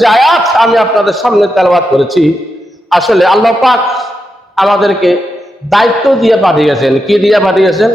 যে আয়াত আমি আপনাদের সামনে করেছি, আসলে আল্লাহ পাক আমাদেরকে দায়িত্ব দিয়ে পাঠিয়েছেন। কি দিয়ে পাঠিয়েছেন?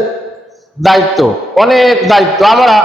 দায়িত্ব, অনেক দায়িত্ব। আমরা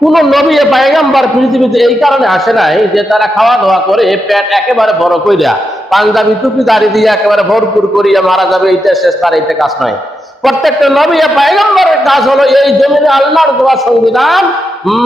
কোন নবী পায়গাম্বার পৃথিবীতে এই কারণে আসে নাই যে তারা খাওয়া দাওয়া করে পেট একেবারে বড় কইরা, পাঞ্জাবি টুপি দাড়ি দিয়ে একেবারে ভরপুর করিয়া মারা যাবে, এইটা শেষ, তার এইটা কাজ নয় প্রত্যেকটা নবী পায়গাম্বারের কাজ হলো এই জমিনে আল্লাহর দেওয়া সংবিধান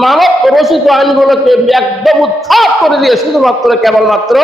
মানব রচিত আইনগুলোকে একদম উৎখাত করে দিয়ে শুধুমাত্র কেবলমাত্র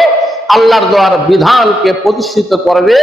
আল্লাহর দেওয়ার বিধানকে প্রতিষ্ঠিত করবে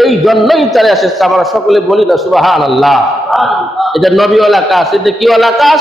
এই জন্যই তারা এসেছে। আমরা সকলে বলি না সুবাহান আল্লাহ এটা নবীওয়ালা কাজ এটা কি ওয়ালা কাজ?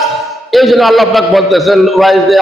এই জন্য আল্লাহ পাক বলতেছেন ওয়াইজে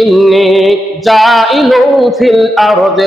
ইন্নী জাইলুন ফিল আরদি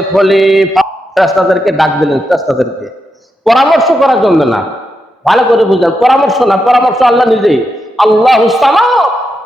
খলিফা ডাক দিলেন ফেরেশতাদেরকে পরামর্শ করার জন্য না, ভালো করে বুঝলেন পরামর্শ না, পরামর্শ আল্লাহ নিজেই। আল্লাহ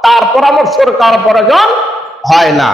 তার পরামর্শর কার প্রয়োজন হয় না।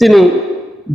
তিনি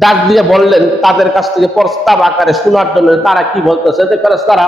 ডাক দিয়ে বললেন, তাদের কাছ থেকে প্রস্তাব আকারে শোনার জন্য তারা কি বলতেছে? যে তারা,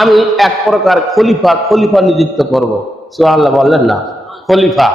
আমি এক প্রকার খলিফা খলিফা নিযুক্ত করব। সুআল্লাহ বললেন না, খলিফা।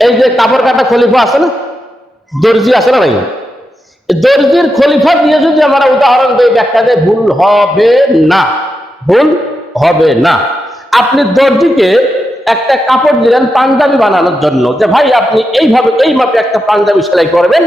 এই যে কাপড় কাটা খলিফা আছে না, দর্জি আছে না নাই? দর্জির খলিফা দিয়ে যদি আমরা উদাহরণ দিই, ব্যাখ্যা দেয় ভুল হবে না। ভুল হবে না। আপনি দর্জিকে একটা কাপড় দিলেন পাঞ্জাবি বানানোর জন্য যে, ভাই, আপনি এইভাবে এই মাপে একটা পাঞ্জাবি সেলাই করবেন।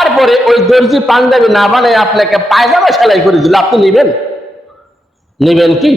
এরপরে ওই দর্জি পাঞ্জাবি না বানায় আপনাকে পায়জামা সেলাই করে দিল। আপনি নেবেন? নেবেন কি?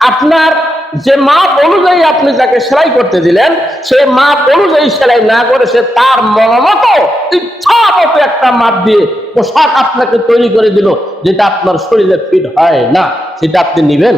আপনার যে মাপ অনুযায়ী আপনি যাকে সেলাই করতে দিলেন সেই মাপ অনুযায়ী সেলাই না করে সে তার মতো ইচ্ছা মতো একটা মাপ দিয়ে পোশাক আপনাকে তৈরি করে দিল, যেটা আপনার শরীরে ফিট হয় না। সেটা আপনি নিবেন?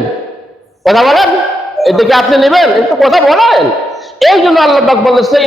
কথা বলেন? এটাকে আপনি নেবেন? একটু কথা বলেন। এই জন্য আল্লাহ বলেছে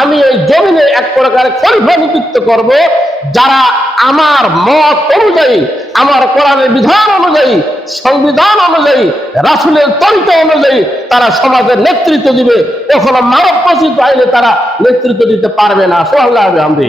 আমি এই জমিনে এক প্রকার খলিফা নিযুক্ত করব, যারা আমার মত অনুযায়ী, আমার কোরআনের বিধান অনুযায়ী, সংবিধান অনুযায়ী, রাসুলের তরিকা অনুযায়ী তারা সমাজের নেতৃত্ব দিবে। কখনো মানব প্রচিত আইনে তারা নেতৃত্ব দিতে পারবে না। সোহাল্লাহ আমি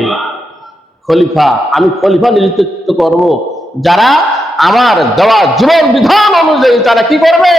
খলিফা আমি খলিফা নিযুক্ত করব। যারা আমার দেওয়া জীবন বিধান অনুযায়ী তারা কি করবে?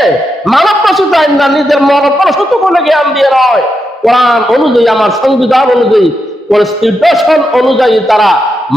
মানব প্রসূত আইন না, নিজের মন প্রসূত বলে জ্ঞান দিয়ে নয়। কোরআন অনুযায়ী, আমার সংবিধান অনুযায়ী কনস্টিটিউশন অনুযায়ী তারা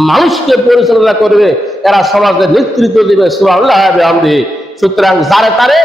মানুষকে পরিচালনা করবে, এরা সমাজের নেতৃত্ব দিবে সুআল্লাহ আমদি সুতরাং যারে তারে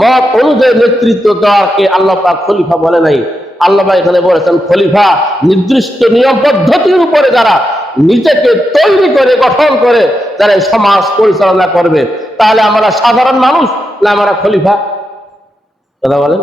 মত অনুযায়ী নেতৃত্ব দেওয়াকে আল্লাহ খলিফা বলে নাই। আল্লাহ এখানে বলেছেন, খলিফা নির্দিষ্ট নিয়ম পদ্ধতির উপরে যারা নিজেকে তৈরি করে, গঠন করে এই সমাজ পরিচালনা করবে। তাহলে আমরা সাধারণ মানুষ না আমরা খলিফা? কথা বলেন।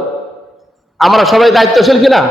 আমরা সবাই দায়িত্বশীল কিনা?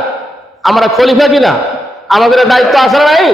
আমরা খলিফা কিনা? আমাদের দায়িত্ব আছে নাই?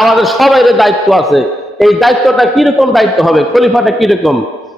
আমাদের সবাই দায়িত্ব আছে। এই দায়িত্বটা কীরকম দায়িত্ব হবে? খলিফাটা কীরকম?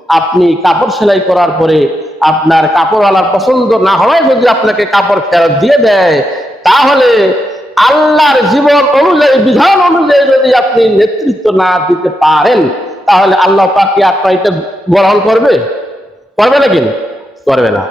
আপনি কাপড় সেলাই করার পরে আপনার কাপড়ওয়ালার পছন্দ না হওয়ায় যদি আপনাকে কাপড় ফেরত দিয়ে দেয়, তাহলে আল্লাহর জীবন অনুযায়ী, বিধান অনুযায়ী যদি আপনি নেতৃত্ব না দিতে পারেন, তাহলে আল্লাহ পাকে আপনার এটা গ্রহণ করবে? করবে নাকি? করবে না।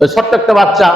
ওই ছোট্ট একটা বাচ্চা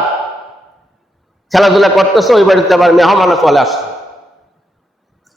খেলাধুলা করতেছে, ওই বাড়িতে আবার মেহমানে চলে আসছে।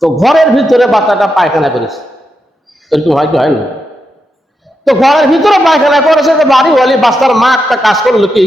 তো ঘরের ভিতরে বাচ্চাটা পায়খানা করেছে। এরকম হয় কি হয় না? তো ঘরের ভিতরে পায়খানা করেছে, তো বাড়ি হলে বাচ্চার মা একটা কাজ করল কি?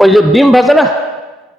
ওই যে ডিম ভাজে না?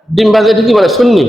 ডিম ভাজে কি বলে? সুন্নি।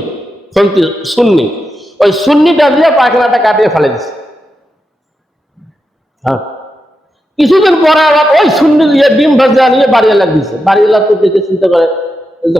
শুনতি সুন্নি। ওই সুন্নিটা দিয়ে পায়খানাটা কাটিয়ে ফেলে দিছে। হ্যাঁ। কিছুদিন পরে আবার ওই সুন্নি দিয়ে ডিম ভাজা নিয়ে বাড়িওয়ালা দিয়েছে বাড়িওয়ালা তো দেখে চিন্তা করে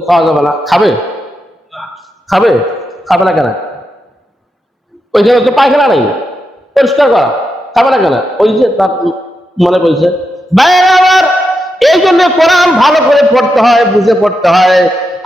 খাওয়া যাবে না। খাবে? খাবে? খাবে না কেন? ওইখানে তো পায়খানা নাই। পরিষ্কার করা। খাবে না কেন? ওই যে তার মনে বাইরে আবার এই জন্য কোরআন ভালো করে পড়তে হয়, বুঝে পড়তে হয়।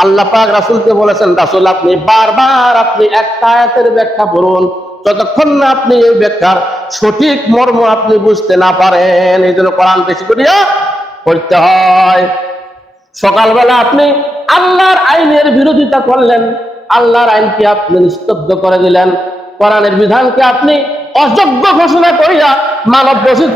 আল্লাহ পাক রাসুলকে বলেছেন, রাসুল আপনি বারবার আপনি একটা আয়াতের ব্যাখ্যা বলুন যতক্ষণ না আপনি এই ব্যাখ্যার সঠিক মর্ম আপনি বুঝতে না পারেন, এই জন্য কোরআন বেশি করিয়া পড়তে হয়। সকালবেলা আপনি আল্লাহর আইনের বিরোধিতা করলেন, আল্লাহর আইনকে আপনি নিস্তব্ধ করে দিলেন। কোরআনের বিধানকে আপনি অযোগ্য ঘোষণা করিয়া মানব বসিত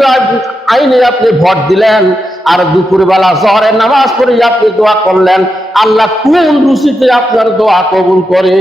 আইনে আপনি ভোট দিলেন। আর দুপুরবেলা জহরের নামাজ পড়ে আপনি দোয়া করলেন। আল্লাহ কোন রুচিতে আপনার দোয়া কবুল করে,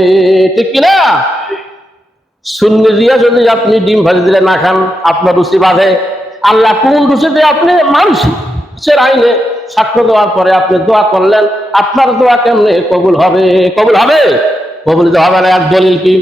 ঠিক কিনা? শূন্য দিয়ে যদি আপনি ডিম ভাজি দিলে না খান, আপনার রুচি বাঁধে। আল্লাহ কোন রুচিতে আপনি মানুষ সে আইনে সাক্ষ্য দেওয়ার পরে আপনি দোয়া করলেন, আপনার দোয়া কেমনে কবুল হবে? কবুল হবে? কবুল তো হবে না এক দলিল কি?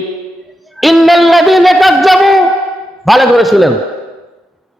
ভালো করে শুনেন।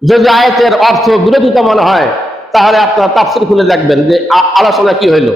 যদি আয়াতের অর্থ বিরোধিতা মনে হয়, তাহলে আপনারা তাফসীর খুলে দেখবেন যে আলোচনা কি হইল।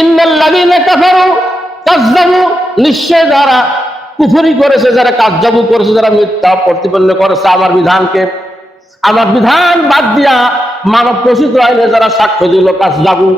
ইন্নাল্লাযীনা কাফারু কাযযাবু। নিশ্চয় যারা কুফরি করেছে, যারা কাযযাবু করেছে, যারা মিথ্যা প্রতিপন্ন করেছে, আমার বিধানকে। আমার বিধান বাদ দিয়া মানব প্রসিত আইনে যারা সাক্ষ্য দিল কাযযাবু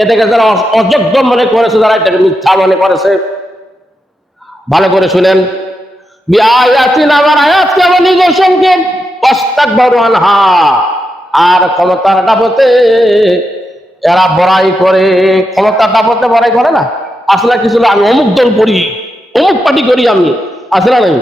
এটাকে যারা অযোগ্য মনে করেছে, যারা এটাকে মিথ্যা মনে করেছে। ভালো করে শুনেন। আমার আয়াতকে আমার নিদর্শনকে অস্তাকবারু আনহা। আর ক্ষমতার ডাবতে এরা বড়াই করে। ক্ষমতার ডাবতে বড়াই করে না? আসলে কিছু আমি অমুক দল করি। অমুক পার্টি করি আমি। আসলে নাই?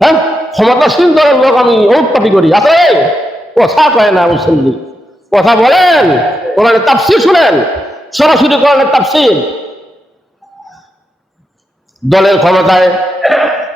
হ্যাঁ? ক্ষমতাসীন দলের লোক আমি অমুক পার্টি করি। আসলে কথা কয় না মুসল্লি। কথা বলেন কোরআনের তাফসির শুনেন, সরাসরি কোরআনের তাফসির। দলের ক্ষমতায়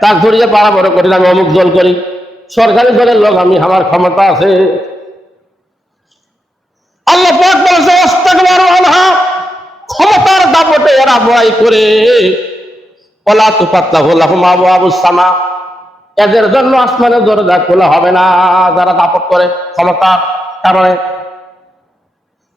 তাক ধরিয়ে পাড়া বড় করি আমি অমুক দল করি। সরকারি দলের লোক আমি, আমার ক্ষমতা আছে। আল্লাহ বলেছে ক্ষমতার দাপটে এরা বড়াই করে। ওলা তুপাত্তা লাহুম আবু আবু সামা। এদের জন্য আসমানের দরজা খোলা হবে না, যারা দাপট করে ক্ষমতার কারণে।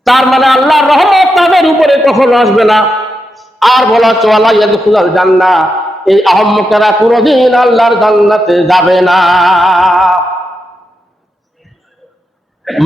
তার মানে আল্লাহ রহমত তাদের উপরে কখনো আসবে না। আর বলা চলা ইয়াদখুলাল জান্না এই আহম্মকেরা কোনোদিন আল্লাহর জান্নাতে যাবে না।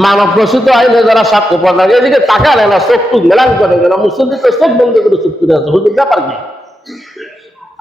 মানব প্রসূত আইনে যারা সাক্ষ্য প্রদান, এদিকে নেয় না, চোখ টুক মেলান করে না মুসলিম তো চোখ বন্ধ করে চুপ করে আছে। হুজুর, ব্যাপার কি?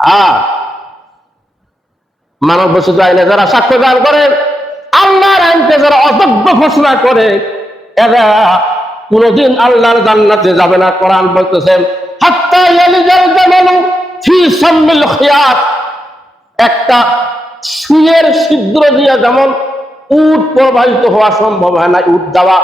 আর মানব প্রসূত আইনে যারা সাক্ষ্য দান করে, আল্লাহর আইনকে যারা অযোগ্য ঘোষণা করে, এরা কোনদিন আল্লাহর জান্নাতে যাবে না। কোরআন বলতেছেন একটা সুয়ের ছিদ্র দিয়ে যেমন উট প্রবাহিত হওয়া সম্ভব হয় না, উট দেওয়া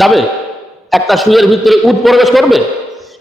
যাবে। একটা সুয়ের ভিতরে উট প্রবেশ করবে।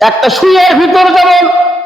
একটা সুয়ের ভিতরে যেমন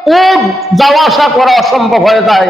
উট যাওয়া আসা করা অসম্ভব হয়ে যায়।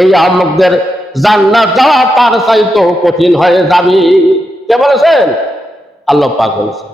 এই আহমকদের জান্নাত যাওয়া তার চাইতো কঠিন হয়ে যাবে। কে বলেছেন? আল্লাহ পাক বলেছেন।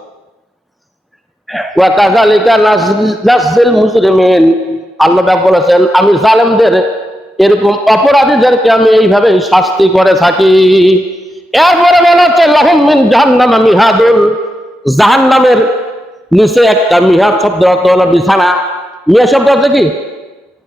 আল্লাহ বলেছেন, আমি জালেমদের, এরকম অপরাধীদেরকে আমি এইভাবেই শাস্তি করে থাকি। এরপরে বলা হচ্ছে, লাহুম মিন জাহান্নামা মিহাদুল জাহান্নামের নিচে একটা মিহাদ শব্দ হলো বিছানা। মিয়া শব্দ অর্থ কি?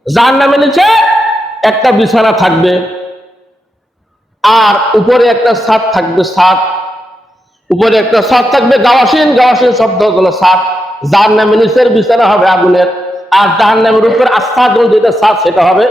জাহান্নামের নিচে একটা বিছানা থাকবে, আর উপরে একটা ছাদ থাকবে, ছাদ। উপরে একটা ছাদ থাকবে, গাওয়াসিন গাওয়াসিন শব্দ হলো ছাদ। যার নামে নিচের বিছানা হবে আগুনের, আর যার নামের উপর আস্থাদন যেটা ছাদ, সেটা হবে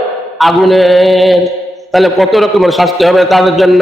আগুনের। তাহলে কত রকমের শাস্তি হবে তাদের জন্য?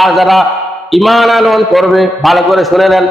আর যারা ঈমান আনয়ন করবে, ভালো করে শুনে নেন।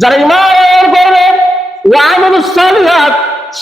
যারা ঈমান আনয়ন করবে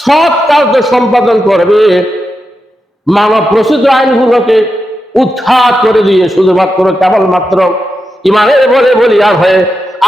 সৎ কার্য সম্পাদন করবে। মানব প্রসিদ্ধ আইনগুলোকে উৎখাত করে দিয়ে শুধুমাত্র কেবলমাত্র ইমানের বলে বলিয়ার হয়ে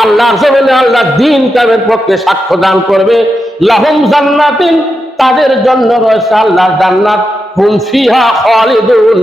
আল্লাহর জমিনে আল্লাহ দিন কামের পক্ষে সাক্ষ্য দান করবে। লাহুম জান্নাতিন, তাদের জন্য রয়েছে আল্লাহর জান্নাত। হুম খালিদুন।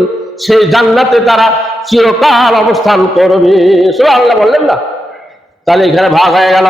সেই জান্নাতে তারা চিরকাল অবস্থান করবে। সব আল্লাহ বললেন না? তাহলে এখানে ভাগ হয়ে গেল।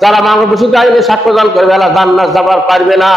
যারা মানব প্রসিদ্ধ আইনে সাক্ষ্য দান করবে আল্লাহ জান্নাত যাবার পারবে না।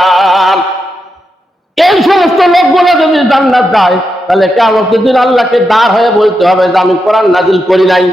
এই সমস্ত লোকগুলো যদি জান্নাত যায়, তাহলে কেমন দিন আল্লাহকে দাঁড় হয়ে বলতে হবে যে, আমি কোরআন নাজিল করি নাই।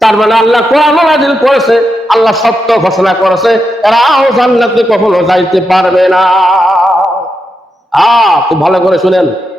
তার মানে আল্লাহ কোরআন নাজিল করেছে, আল্লাহ সত্য ঘোষণা করেছে, এরাও জান্নাতে কখনো যাইতে পারবে না। আ খুব ভালো করে শুনেন।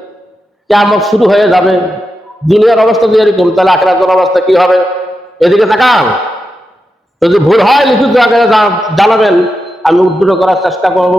কেমন শুরু হয়ে যাবে। দুনিয়ার অবস্থা যদি এরকম তাহলে আখেরাতের অবস্থা কি হবে? এদিকে তাকান। যদি ভুল হয়, লিখিত আকারে জানাবেন। আমি উদ্ধার করার চেষ্টা করব।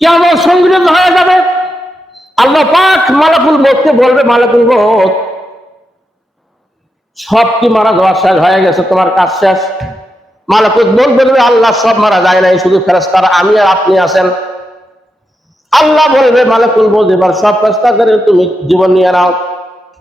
কেমন সংগৃহীত হয়ে যাবে। আল্লাহ পাক মালাকুল মতকে বলবে, মালাকুল মত সব কি মারা যাওয়া শেষ হয়ে গেছে, তোমার কাজ শেষ? মালাকুল মত বলবে, আল্লাহ সব মারা যায় নাই, শুধু ফেরেস্তার আমি আর আপনি আছেন। আল্লাহ বলবে, মালাকুল মত এবার সব ফেরেস্তাদের তুমি জীবন নিয়ে নাও।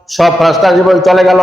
সব ফেরেস্তার জীবন চলে গেল।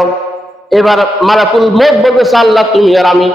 এবার মালাকুল মত বলতেছে, আল্লাহ, তুমি আর আমি।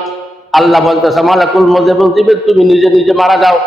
আল্লাহ বলতেছে, মালাকুল মজে বলতে তুমি নিজে নিজে মারা যাও।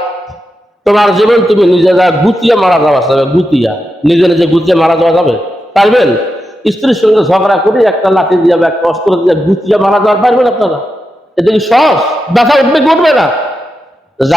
তোমার জীবন তুমি নিজে যা গুতিয়ে মারা যাওয়া যাবে, গুতিয়া। নিজে নিজে গুতিয়ে মারা যাওয়া যাবে। পারবেন? স্ত্রীর সঙ্গে ঝগড়া করে একটা লাঠি দিয়ে একটা অস্ত্র দিয়ে গুটিয়ে মারা যাওয়ার পারবেন আপনারা? এটা কি সহজ? ব্যথা উঠবে উঠবে না?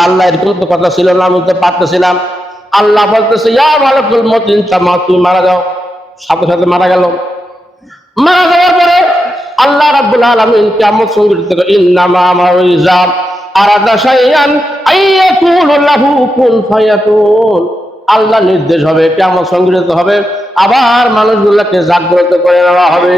আল্লাহ এরকম তো কথা ছিল না, আমি তো পারতেছিলাম। আল্লাহ বলতেছে, ইয়া মালাকুল মতিন তামা তুমি মারা যাও। সাথে সাথে মারা গেল। মারা যাওয়ার পরে আল্লাহ রাব্বুল আলামিন কিয়ামত সংগঠিত করে, ইন্নামা মাউইজাম আরাদা শাইআন আইয়াকুল লাহু কুন আল্লাহ নির্দেশ হবে, কিয়ামত সংগঠিত হবে। আবার মানুষগুলোকে জাগ্রত করে নেওয়া হবে।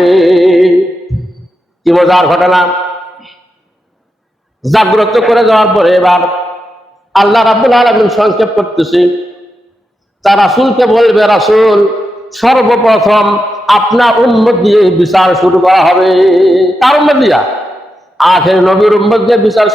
কি মজার ঘটনা? জাগ্রত করে যাওয়ার পরে এবার আল্লাহ রাব্বুল আলামিন সংক্ষেপ করতেছি তার রাসুলকে বলবে, রাসুল, সর্বপ্রথম আপনার উম্মত দিয়ে বিচার শুরু করা হবে। তার উম্মত দিয়া? আখের নবীর উম্মত দিয়ে বিচার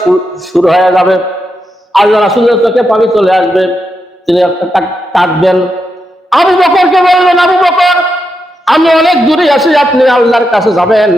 শুরু হয়ে যাবে। আল্লাহ রাসূলের চোখে পানি চলে আসবে। তিনি কাটবেন আবু বকরকে বলবেন, আবু বকর, আমি অনেক দূরে আছি, আপনি আল্লাহর কাছে যাবেন।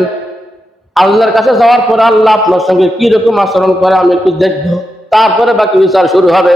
আল্লাহর কাছে যাওয়ার পরে আল্লাহ আপনার সঙ্গে কি রকম আচরণ করে আমি একটু দেখব। তারপরে বাকি বিচার শুরু হবে।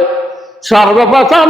সর্বপ্রথম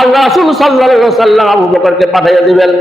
আল্লাহ রাসূল আলাইহি সাল্লাম আবু বকরকে পাঠিয়ে দিবেন।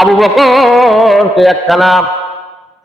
আবু বকরকে একখানা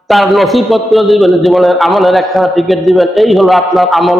তার নথিপত্র দিবেন, জীবনের আমলের একখানা টিকিট দিবেন। এই হলো আপনার আমল।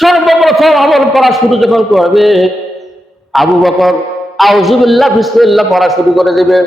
সর্বপ্রথম আমল করা শুরু যখন করবে, আবু বকর আউজুবিল্লাহ বিসমিল্লাহ পড়া শুরু করে দেবে।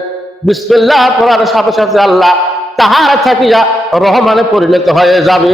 বিসমিল্লাহ পড়ার সাথে সাথে আল্লাহ তাহার থাকিয়া রহমানে পরিণত হয়ে যাবে।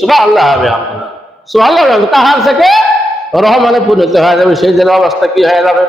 সুবহানাল্লাহ সুবহানাল্লাহ, তাহার থেকে রহমানে পরিণত হয়ে যাবে, সেই দিনের অবস্থা কি হয়ে যাবে?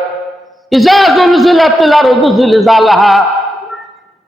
জিলজালাহা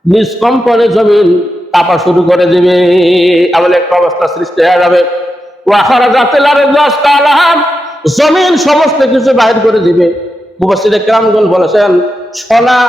নিষ্কম্পনে জমিন তাপা শুরু করে দিবে, এমন একটা অবস্থা সৃষ্টি হয়ে যাবে। জমিন সমস্ত কিছু বাহির করে দিবে। মুবাসিরে কেরামগণ বলেছেন, সোনা,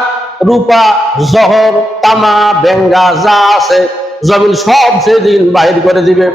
রূপা, জহর, তামা, বেঙ্গা যা আছে, জমিন সব সেদিন বাহির করে দিবে।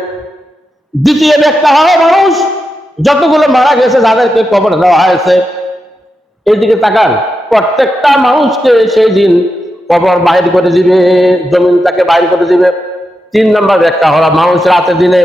দ্বিতীয় ব্যাখ্যা হয় মানুষ যতগুলো মারা গেছে, যাদেরকে কবর দেওয়া হয়েছে এইদিকে তাকান, প্রত্যেকটা মানুষকে সেই দিন কবর বাহির করে দিবে, জমিন তাকে বাহির করে দিবে। তিন নম্বর ব্যাখ্যা হলো মানুষ রাতে দিনে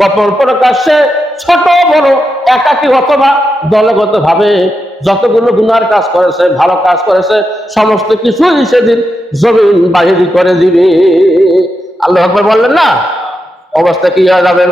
গোপন প্রকাশ্যে ছোট, বড়, একাকি অথবা দলগত ভাবে যতগুলো গুনার কাজ করেছে, ভালো কাজ করেছে, সমস্ত কিছুই সেদিন জমিন বাহির করে দিবে। আল্লাহ বললেন না? অবস্থা কি হয়ে যাবেন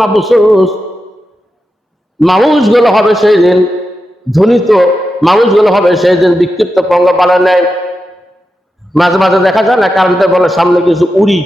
মাবসুস। মানুষগুলো হবে সেই দিন ধ্বনিত মানুষগুলো হবে সেই দিন বিক্ষিপ্ত পঙ্গপালের নেয় মাঝে মাঝে দেখা যায় না কারেন্টের বলে সামনে কিছু উড়ি।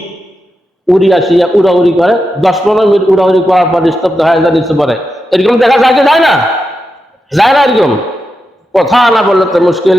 উড়ি আসিয়া উড়াউড়ি করে, দশ পনেরো মিনিট উড়াউড়ি করার পর নিস্তব্ধ হয়ে যায়, নিচে পরে এরকম দেখা যায় কি যায় না? যায় না এরকম। কথা না বললে তো মুশকিল।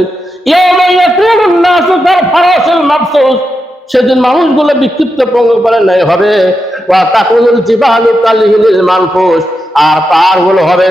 ইয়াউমা ইয়াকুনুন নাসু কাল ফারাসিল মাবসুস। সেদিন মানুষগুলো বিক্ষিপ্ত পঙ্গপালে ন্যায় হবে। মানফুস আর পাহাড়গুলো হবে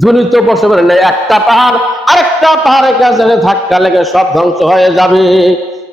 ঝুলিত পশমের নেই একটা পাহাড়, আরেকটা পাহাড়ের কাছে ধাক্কা লেগে সব ধ্বংস হয়ে যাবে।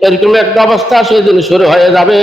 এরকম একটা অবস্থা সেদিন শুরু হয়ে যাবে।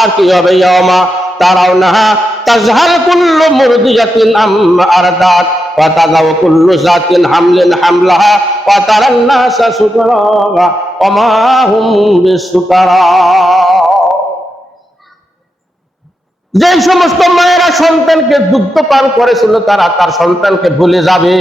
আর কি হবে ইয়ামা তারাও নাহা তাজহাল কুল্লু মুরদিয়াতিন আম্মা আরদাত। হামলিন হামলাহা ওয়া তারান নাসা সুকারা ওয়া মা হুম বিসুকারা যে সমস্ত মায়েরা সন্তানকে দুগ্ধ পান করেছিল তারা তার সন্তানকে ভুলে যাবে।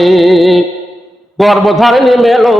গর্ভধারিণী মেলো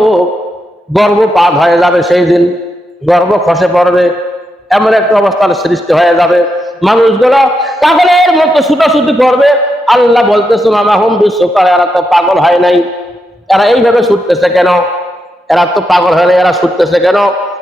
গর্ভপাত হয়ে যাবে সেই দিন, গর্ভ খসে পড়বে, এমন একটা অবস্থার সৃষ্টি হয়ে যাবে। মানুষগুলো পাগলের মতো ছুটাছুটি করবে আল্লাহ বলতেছে, মামা, হুম বিশ্বকার এরা তো পাগল হয় নাই। এরা এইভাবে ছুটতেছে কেন? এরা তো পাগল হয় নাই, এরা ছুটতেছে কেন?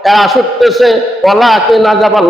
এরা ছুটতেছে ওলা কে না যাবাল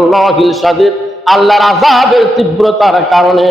সাদির আল্লাহর আজাবের তীব্রতার কারণে।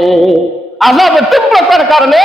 আজাবের তীব্রতার কারণে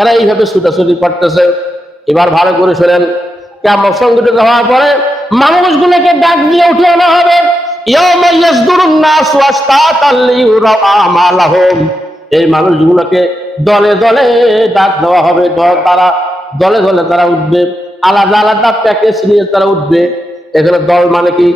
এরা এইভাবে ছুটাছুটি করতেছে। এবার ভালো করে শোনেন, কেমন সংগঠিত হওয়ার পরে মানুষগুলোকে ডাক দিয়ে উঠে আনা হবে। এই মানুষগুলোকে দলে দলে ডাক দেওয়া হবে তারা দলে দলে তারা উঠবে, আলাদা আলাদা প্যাকেজ নিয়ে তারা উঠবে। এখানে দল মানে কি?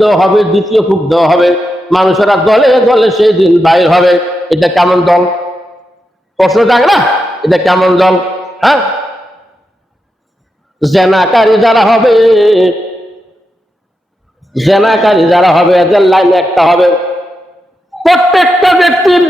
দেওয়া হবে, দ্বিতীয় দেওয়া হবে, মানুষেরা দলে দলে সেই দিন বাইর হবে। এটা কেমন দল? প্রশ্ন থাকে না? এটা কেমন দল? হ্যাঁ? জেনাকারী যারা হবে জেনাকারী যারা হবে, এদের লাইন একটা হবে। প্রত্যেকটা ব্যক্তির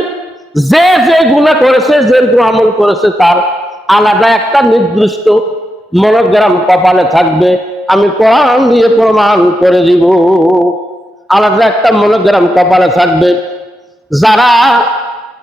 যে যে গুণা করেছে যেরকম আমল করেছে, তার আলাদা একটা নির্দিষ্ট মনোগ্রাম কপালে থাকবে। আমি কোরআন দিয়ে প্রমাণ করে দিব। আলাদা একটা মনোগ্রাম কপালে থাকবে। যারা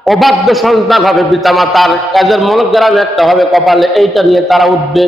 অবাধ্য সন্তান হবে পিতামাতার, এদের মনোগ্রাম একটা হবে কপালে। এইটা নিয়ে তারা উঠবে।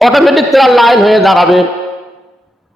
অটোমেটিক তারা লাইন হয়ে দাঁড়াবে।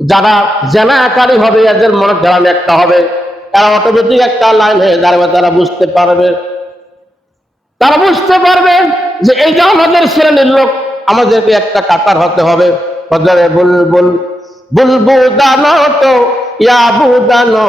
যারা জেনা আকারী হবে, এদের মনোগ্রাম একটা হবে। তারা অটোমেটিক একটা লাইন হয়ে দাঁড়াবে, তারা বুঝতে পারবে। তারা বুঝতে পারবে যে এইটা আমাদের শ্রেণির লোক, আমাদেরকে একটা কাতার হতে হবে। হজরে বুলবু তো ইয়াবু দানো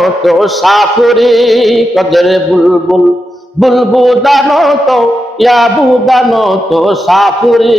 তো, সাফুরি।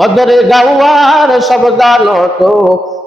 কদরে গাওয়ার সব দানো তো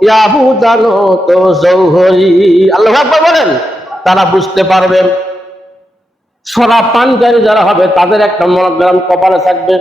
ইয়াবু দানো তো জৌহরি। আল্লাহ বলেন, তারা বুঝতে পারবেন শরাব পানকারী যারা হবে, তাদের একটা মনোগ্রাম কপালে থাকবে।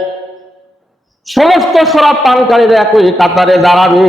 সমস্ত শরাব পানকারীরা একই কাতারে দাঁড়াবে।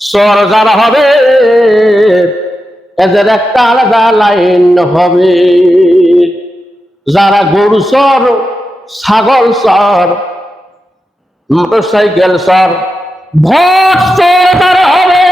সর যারা হবে, এদের একটা আলাদা লাইন হবে। যারা গরু সর ছাগল সর মোটরসাইকেল সর ভট সর যারা হবে।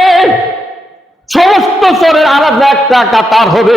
সমস্ত চরের আলাদা একটা কাতার হবে,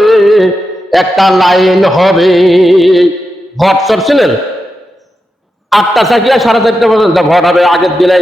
একটা লাইন হবে। ভট চর ছিলেন? আটটা চাকিয়া সাড়ে চারটা পর্যন্ত ভট হবে, আগের দিনে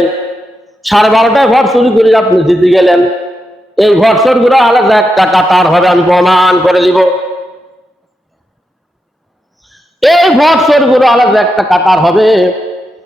সাড়ে বারোটায় ভট শুরু করে, আপনি জিতে গেলেন। এই ভট চরগুলো আলাদা একটা কাতার হবে, আমি প্রমাণ করে দিব। এই ভট চরগুলো আলাদা একটা কাতার হবে।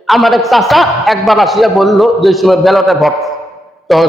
আমার এক চাষা একবার আসিয়া বলল, যে সময় বেলটে ভট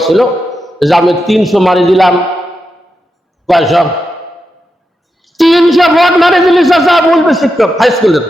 ছিল যে আমি তিনশো মারি দিলাম। পয়সা তিনশো ভোট মারি দিলি চাষা বলবে শিক্ষক হাই স্কুলের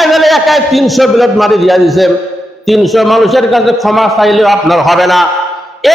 এখানে একাই তিনশো বিলট মারি দিয়া দিছে। তিনশো মানুষের কাছে ক্ষমা চাইলেও আপনার হবে না।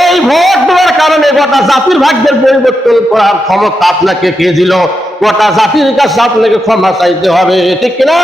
এই ভোট দেওয়ার কারণে গোটা জাতির ভাগ্যের পরিবর্তন করার ক্ষমতা আপনাকে কে দিল? গোটা জাতির কাছে আপনাকে ক্ষমা চাইতে হবে, ঠিক কিনা?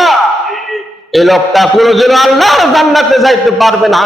এই লোকটা কোনোদিন আল্লাহর জান্নাতে যাইতে পারবে না।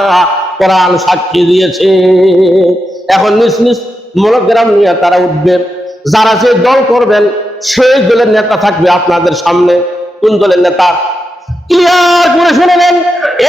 কোরআন সাক্ষী দিয়েছে। এখন নিজ নিজ মনোগ্রাম নিয়ে তারা উঠবে। যারা যে দল করবেন, সেই দলের নেতা থাকবে আপনাদের সামনে। কোন দলের নেতা? ক্লিয়ার করে শুনে নেন।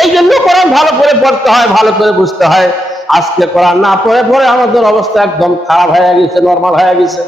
এই জন্য কোরআন ভালো করে পড়তে হয়, ভালো করে বুঝতে হয়। আজকে কোরআন না পড়ে পড়ে আমাদের অবস্থা একদম খারাপ হয়ে গেছে নর্মাল হয়ে গেছে।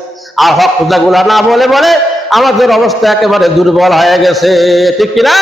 আর হকগুলা না বলে বলে আমাদের অবস্থা একেবারে দুর্বল হয়ে গেছে। ঠিক কিনা?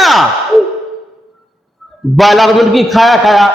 ব্রয়লার মুরগি খায়া খায়া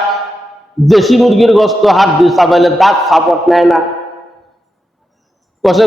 দেশি মুরগির গোস্ত হাত দিয়ে চাবাইলে দাঁত সাপোর্ট নেয় না। কষে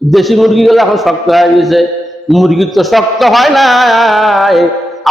দেশি মুরগিগুলো এখন শক্ত হয়ে গেছে। মুরগি তো শক্ত হয় না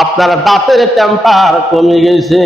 আপনার দাঁতের টেম্পার কমে গেছে।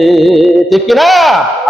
ঠিক না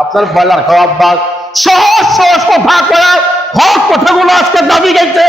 আপনার ব্রয়লার খাওয়া অভ্যাস সহজ সহজ কথা কয়া হক কথাগুলো আজকে দাবি গেছে।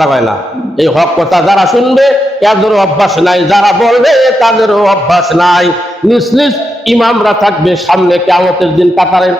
কথা এই হক কথা যারা শুনবে, তাদেরও অভ্যাস নাই। যারা বলবে, তাদেরও অভ্যাস নাই। নিজ নিজ ইমামরা থাকবে সামনে কেমতের দিন কাতারের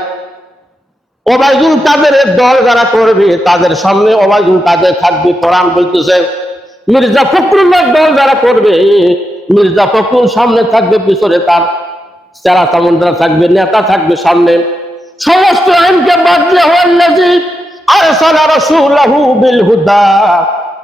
ওবায়দুল কাদের দল যারা করবে, তাদের সামনে ওবায়দুল কাদের থাকবে, কোরআন বলতেছে, মির্জা ফখরুল্লাহ দল যারা করবে, মির্জা ফখরুল সামনে থাকবে, পিছনে তার চেরা চামুন্ডরা থাকবে, নেতা থাকবে সামনে। সমস্ত আইনকে বাদ দিয়ে হওয়াল্লাজি বিল হুদা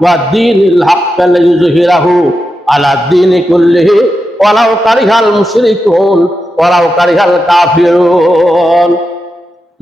ওয়া দীনিল হক লিইয়ুযহিরাহু আলা দীনি কুল্লিহি ওয়ালাউ কারিহাল মুশরিকুন, ওয়ালাউ কারিহাল কাফিরুন।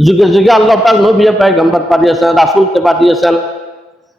যুগে যুগে আল্লাহ পাক নবী পয়গম্বর পাঠিয়েছেন, রাসূলকে পাঠিয়েছেন।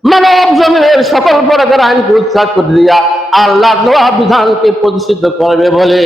মানব জমিনের সকল প্রকার আইনকে উৎখাত করে দিয়া আল্লাহ দেওয়া বিধানকে প্রতিষ্ঠিত করবে বলে,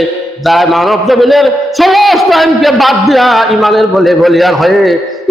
যারা মানব জমিনের সমস্ত আইনকে বাদ দিয়া ইমানের বলে বলিয়ার হয়ে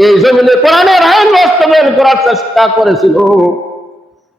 এই জমিনে কোরআনের আইন বাস্তবায়ন করার চেষ্টা করেছিল।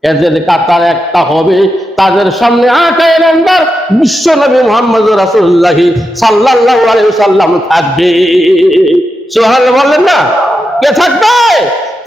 এদের কাতার একটা হবে, তাদের সামনে বিশ্ব নবী মোহাম্মদ রাসুল্লাহি সাল্লাহ সাল্লাম থাকবে। বললেন না? কে থাকবে?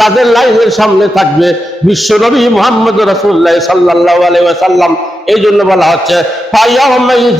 তাদের লাইনের সামনে থাকবে বিশ্ব নবী মোহাম্মদ রাসুল্লাহ সাল্লাহ আলাইহি সাল্লাম এই জন্য বলা হচ্ছে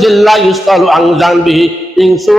জিল্লা ইউসালু আন জানবিহি ইনসু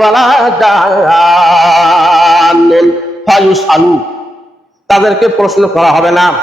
জান্নুন ফায়ুসালু। তাদেরকে প্রশ্ন করা হবে না।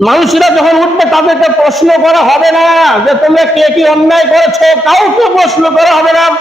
মানুষেরা যখন উঠবে, তাদেরকে প্রশ্ন করা হবে না যে, তোমরা কে কি অন্যায় করেছ? কাউকে প্রশ্ন করা হবে না।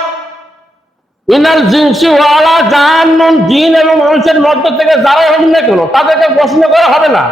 ইনাল জিনসি ওয়ালা জাহান্নুন, জিন এবং মানুষের মধ্য থেকে যারা হোক না কেন, তাদেরকে প্রশ্ন করা হবে না।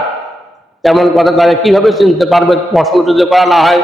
কেমন কথা তারা কীভাবে চিনতে পারবে, প্রশ্ন যদি করা না হয়?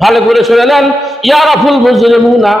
ভালো করে শুনে নেন। ইয়ারাফুল মুজরিমুনা,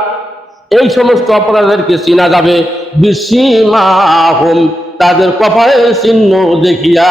এই সমস্ত অপরাধেরকে চিনা যাবে? বিসীমাহুম তাদের কপালের চিহ্ন দেখিয়া,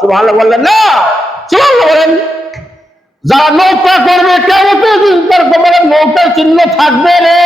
সুবহানাল্লাহ বললেন, না, সুবহানাল্লাহ বলেন। যারা নৌকা করবে কেমন তার কপালে নৌকার চিহ্ন থাকবে রে।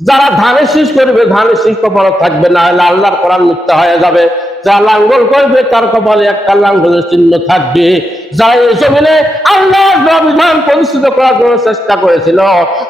যারা ধানের শীষ করবে, ধানের শীষ কপালে থাকবে না আল্লাহর কোরআন মিথ্যা হয়ে যাবে। যারা লাঙ্গল করবে, তার কপালে একটা লাঙ্গলের চিহ্ন থাকবে। যারা এই জমিনে আল্লাহর বিধান প্রতিষ্ঠিত করার জন্য চেষ্টা করেছিল,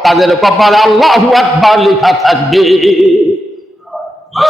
তাদের কপালে আল্লাহ আকবার লেখা থাকবে।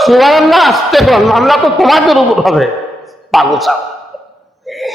সুবহানাল্লাহ, আসতে করুন, আমরা তো তোমাদের উপর হবে। পাগল সাহেব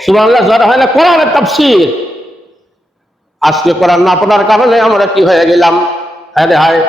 সুবহানাল্লাহ হয় না কোরআনের তাফসীর। আজকে কোরআন না পড়ার কারণে আমরা কি হয়ে গেলাম? আরে হায়।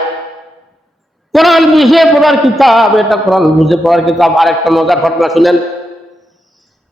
কোরআন বুঝে পড়ার কিতাব, এটা কোরআন বুঝে পড়ার কিতাব। আরেকটা মজার ঘটনা শুনেন।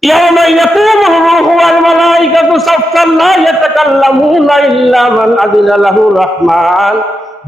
يوم يقوم الروح والملائكة صفا لا يتكلمون إلا من أذن له الرحمن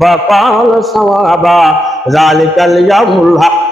وقال صوابا ذلك اليوم الحق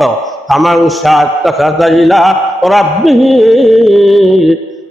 فمن شاء اتخذ إلى ربه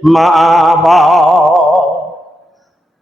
مآبا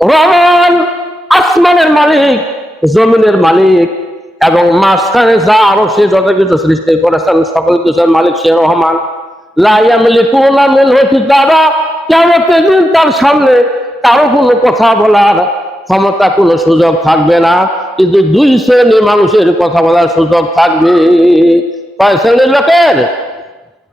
রহমান আসমানের মালিক জমিনের মালিক এবং মাঝখানে যা আরো সে যত কিছু সৃষ্টি করেছেন সকল কিছুর মালিক সে রহমান তার সামনে কারও কোনো কথা বলার ক্ষমতা, কোনো সুযোগ থাকবে না। কিন্তু দুই শ্রেণির মানুষের কথা বলার সুযোগ থাকবে। কয় শ্রেণির লোকের?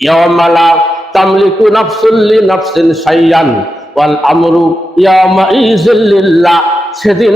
ইয়ামালা তামলিকু নাফসুল্লি নাফসিন শাইয়ান ওয়াল আমরু ইয়ামা ইজিল্লিল্লাহ সেদিন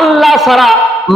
আল্লাহ ছাড়া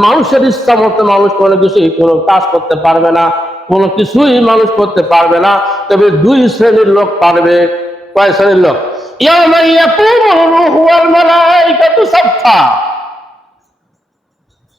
মানুষের ইচ্ছা মতো মানুষ কোনো কিছুই কোনো কাজ করতে পারবে না। কোনো কিছুই মানুষ করতে পারবে না। তবে দুই শ্রেণির লোক পারবে। কয় শ্রেণির লোক?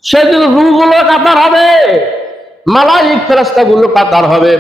সেদিন রুহগুলো কাতার হবে। মালাই মালাইক ফেরেশতাগুলো কাতার হবে।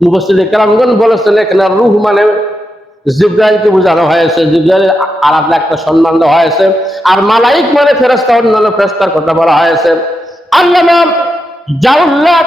মুফাসসির কেরামগণ বলেছেন, এখানে রুহ মানে জিব্রাইলকে বোঝানো হয়েছে। জিব্রাইলের আলাদা একটা সম্মান দেওয়া হয়েছে। আর মালাইক মানে ফেরেস্তা অন্যান্য ফেরেস্তার কথা বলা হয়েছে। আল্লামা জাউল্লাহ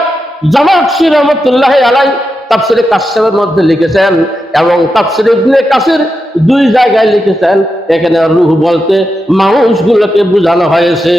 জামাকশি রহমতুল্লাহ আলাই তাফসিরে কাশ্যপের মধ্যে লিখেছেন এবং তাফসির ইবনে কাসির দুই জায়গায় লিখেছেন। এখানে রুহ বলতে মানুষগুলোকে বোঝানো হয়েছে।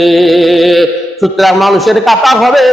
সুতরাং মানুষের কাতার হবে,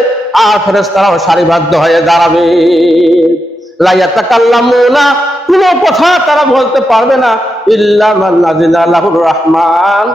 আর ফেরেস্তারাও সারিবদ্ধ হয়ে দাঁড়াবে। লাইয়াতাকাল্লামুনা কোনো কথা তারা বলতে পারবে না। ইল্লা মান রহমান।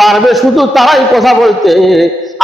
পারবে শুধু তারাই কথা বলতে।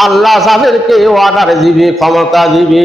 আল্লাহ যাদেরকে অর্ডার দিবে, ক্ষমতা দিবে,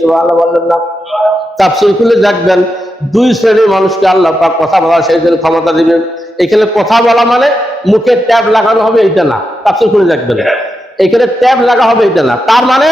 সুবহানাল্লাহ বললেন খুলে দেখবেন, দুই শ্রেণির মানুষকে আল্লাহ পাক কথা বলা, সেই জন্য ক্ষমতা দিবেন এখানে কথা বলা মানে মুখে ট্যাব লাগানো হবে এটা না। তাফসীর খুলে দেখবেন। এখানে ট্যাব লাগা হবে এটা না। তার মানে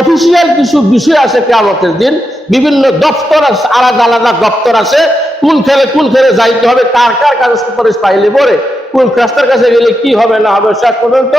অফিসিয়াল কিছু বিষয় আছে কেমতের দিন, বিভিন্ন দপ্তর আছে, আলাদা আলাদা দপ্তর আছে, কোন খেলে কোন খেলে যাইতে হবে, কার কার কাছে সুপারিশ পাইলে পরে কোন রাস্তার কাছে গেলে কি হবে, না হবে, শেষ পর্যন্ত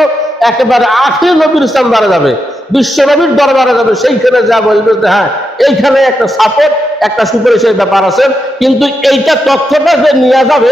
একেবারে আখের নবীর চেম্বারে যাবে, বিশ্ব নবীর দরবারে যাবে, সেইখানে যা বলবে যে হ্যাঁ এইখানে একটা সাপোর্ট, একটা সুপারিশের ব্যাপার আছে, কিন্তু এইটা তথ্যটা যে নিয়ে যাবে,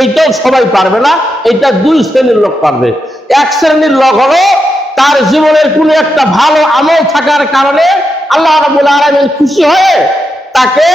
এইটাও সবাই পারবে না, এইটা দুই শ্রেণির লোক পারবে। এক শ্রেণির লোক হলো তার জীবনের কোনো একটা ভালো আমল থাকার কারণে আল্লাহ রাবুল আলমিন খুশি হয়ে তাকে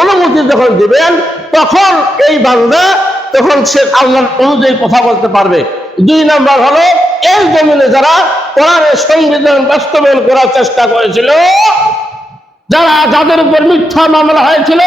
অনুমতি যখন দিবেন, তখন এই বান্দা তখন সে আল্লাহর অনুযায়ী কথা বলতে পারবে। দুই নাম্বার হলো, এই জমিনে যারা কোরআনের সংবিধান বাস্তবায়ন করার চেষ্টা করেছিল, যারা যাদের উপর মিথ্যা মামলা হয়েছিল,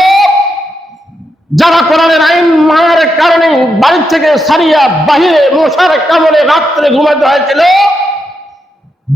যারা কোরআনের আইন মানার কারণে বাড়ির থেকে সারিয়া বাহিরে মশার কামড়ে রাত্রে ঘুমাতে হয়েছিল,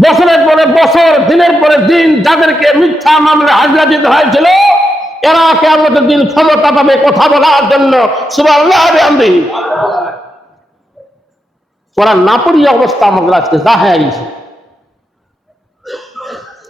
বছরের পরে বছর, দিনের পরে দিন যাদেরকে মিথ্যা মামলা হাজিরা দিতে হয়েছিল এরা কেমন দিন ক্ষমতা পাবে কথা বলার জন্য। সুবাহ ওরা না পড়িয়ে অবস্থা আমাদের আজকে যা হয়ে গেছে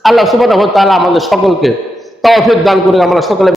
আল্লাহ সুবাহ আমাদের সকলকে তৌফিক দান করে আমরা সকলে